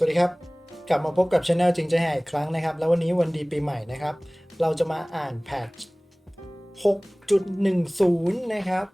สวัสดีครับ กลับมาพบกับช anel จริงใจหายอีกครั้งนะครับ แล้ววันนี้วันดีปีใหม่นะครับ เราจะมาอ่านแพท6.10 นะครับ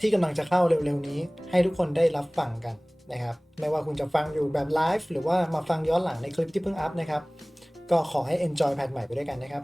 ที่กำลังจะเข้าเร็วๆนี้ ให้ทุกคนได้รับฟังกันนะครับ ไม่ว่าคุณจะฟังอยู่แบบไลฟ์หรือว่ามาฟังย้อนหลังในคลิปที่เพิ่งอัพนะครับ ก็ขอให้ enjoy แพทใหม่ไปด้วยกันนะครับ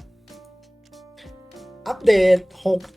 อัปเดต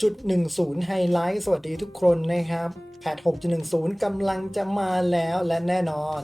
6.10 ไฮไลท์ สวัสดีทุกคนนะครับ แพท 6.10 กำลังจะมาแล้วและแน่นอน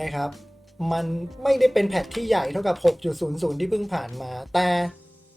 นะครับ มันไม่ได้เป็นแพทที่ใหญ่เท่ากับ 6.00 ที่เพิ่งผ่านมา แต่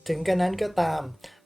ถึงกันนั้นก็ตาม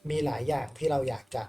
มีหลายอย่างที่เราอยากจะ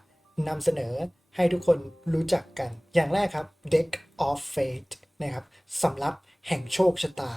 นำเสนอให้ทุกคนรู้จักกัน อย่างแรกครับ Deck of Fate นะครับสำหรับแห่งโชคชะตา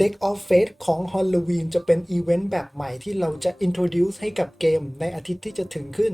Deck of Fate ของ Halloween จะเป็นอีเวนต์แบบใหม่ที่เราจะ introduce ให้กับเกมในอาทิตย์ที่จะถึงขึ้น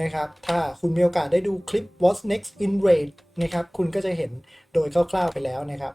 นะครับ ถ้าคุณมีโอกาสได้ดูคลิป What's Next in Raid นะครับ คุณก็จะเห็นโดยคร่าวๆไปแล้วนะครับ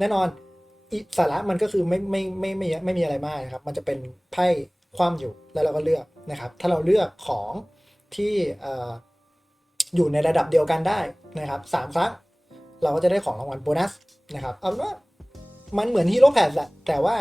แน่นอนอิสาระมันก็คือไม่ไม่ไม่ไม่ไม่มีอะไรมากนะครับ มันจะเป็นไพ่คว่ำอยู่แล้วเราก็เลือกนะครับ ถ้าเราเลือกของที่ออยู่ในระดับเดียวกันได้นะครับสามครั้งเราก็จะได้ของรางวัลโบนัสนะครับเอาว่ามันเหมือนฮีโร่แพดแหละแต่ว่า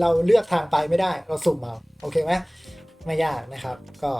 เราเลือกทางไปไม่ได้เราสุ่มเอาโอเคไหมไม่ยากนะครับ ก็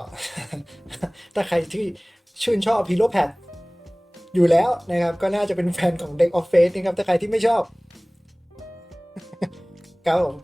ถ้าใครที่ชื่นชอบฮีโร่แพดอยู่แล้วนะครับ ก็น่าจะเป็นแฟนของ Deck of Fate นะครับถ้าใครที่ไม่ชอบ ครับผม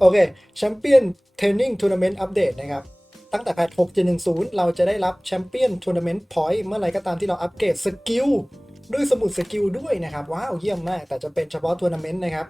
โอเคแชมเปี้ยนเทรนนิ่งทัวร์นาเมนต์อัปเดตนะครับ ตั้งแต่แพท6.10 เราจะได้รับแชมเปี้ยนทัวร์นาเมนต์พอยต์เมื่อไหรก็ตามที่เราอัปเกรดสกิลด้วยสมุดสกิลด้วยนะครับ ว้าว เยี่ยมมาก แต่จะเป็นเฉพาะทัวร์นาเมนต์นะครับ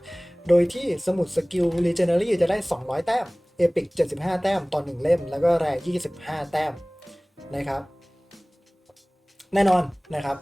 โดยที่สมุดสกิล Legendary จะได้ 200 แต้ม Epic 75 แต้มต่อ1เล่ม แล้วก็แร25 แต้มนะครับ แน่นอนนะครับ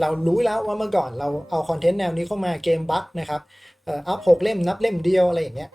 เรารู้แล้วว่าเมื่อก่อนเราเอาคอนเทนต์แนวนี้เข้ามาเกมบั๊กนะครับ อัพหกเล่มนับเล่มเดียวอะไรอย่างเงี้ย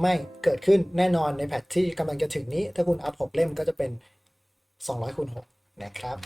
ไม่เกิดขึ้นแน่นอนในแพทที่กำลังจะถึงนี้ ถ้าคุณอัพหกเล่มก็จะเป็น 200คูณ6นะครับ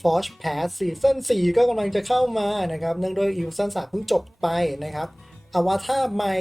Forge Pass ซีซั่น4ก็กำลังจะเข้ามานะครับ เนื่องด้วยอีซั่น3เพิ่งจบไปนะครับอวตารใหม่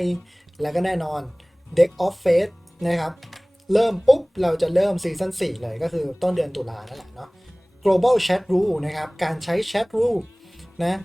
แล้วก็แน่นอน Deck of Fate นะครับ เริ่มปุ๊บ เราจะเริ่มซีซั่น4เลยก็คือต้นเดือนตุลานั่นแหละเนาะ global chat rule นะครับ การใช้ chat rule นะ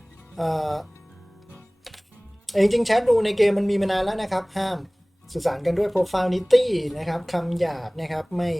จริงๆแชทรูในเกมมันมีมานานแล้วนะครับ ห้ามสื่อสารกันด้วย profanity นะครับคำหยาบนะครับไม่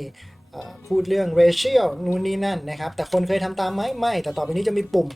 พูดเรื่อง racial นู่นนี่นั่นนะครับ แต่คนเคยทำตามไหมไม่ แต่ต่อไปนี้จะมีปุ่ม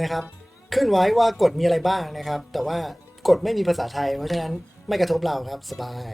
นะครับ ขึ้นไว้ว่ากฎมีอะไรบ้างนะครับ แต่ว่ากฎไม่มีภาษาไทย เพราะฉะนั้นไม่กระทบเราครับสบาย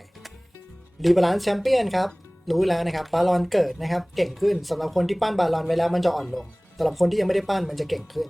รีบาลานซ์แชมเปี้ยนครับ รู้แล้วนะครับบาลอนเกิดนะครับ เก่งขึ้นสำหรับคนที่ปั้นบาลอนไว้แล้วมันจะอ่อนลงสำหรับคนที่ยังไม่ได้ปั้นมันจะเก่งขึ้น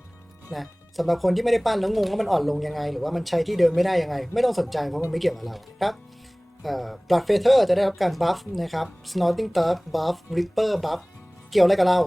นะ สำหรับคนที่ไม่ได้ปั้นแล้วงงว่ามันอ่อนลงยังไง หรือว่ามันใช้ที่เดิมไม่ได้ยังไง ไม่ต้องสนใจเพราะมันไม่เกี่ยวกับเรานะครับเอ่อ Blood Feather จะได้รับการบัฟนะครับ Snorting Turf บัฟ Ripper บัฟเกี่ยวอะไรกับเรา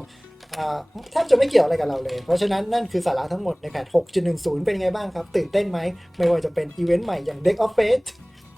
แทบจะไม่เกี่ยวอะไรกับเราเลย เพราะฉะนั้นนั่นคือสาระทั้งหมดในแพท6.10 เป็นยังไงบ้างครับ ตื่นเต้นไหม ไม่ว่าจะเป็นอีเวนต์ใหม่อย่าง Deck of Fate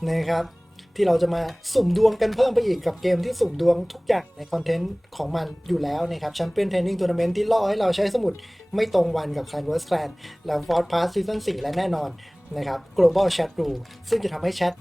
นะครับ ที่เราจะมาสุ่มดวงกันเพิ่มไปอีกกับเกมที่สุ่มดวงทุกอย่างในคอนเทนต์ของมันอยู่แล้วนะครับแชมเปี้ยนเทรนนิ่งทัวร์นาเมนต์ที่ล่อให้เราใช้สมุดไม่ตรงวันกับ Canvas Clan แล้ว f o r t Pass Season 4และแน่นอนนะครับ Global Chat Rule ซึ่งจะทำให้แชท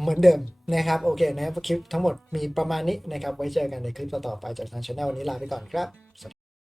เหมือนเดิมนะครับ โอเคนะครับคลิปทั้งหมดมีประมาณนี้นะครับ ไว้เจอกันในคลิปต่อๆไปจากทางช anel วันนี้ลาไปก่อนครับ